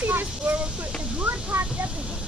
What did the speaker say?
see this floor real quick? The wood popped up and hit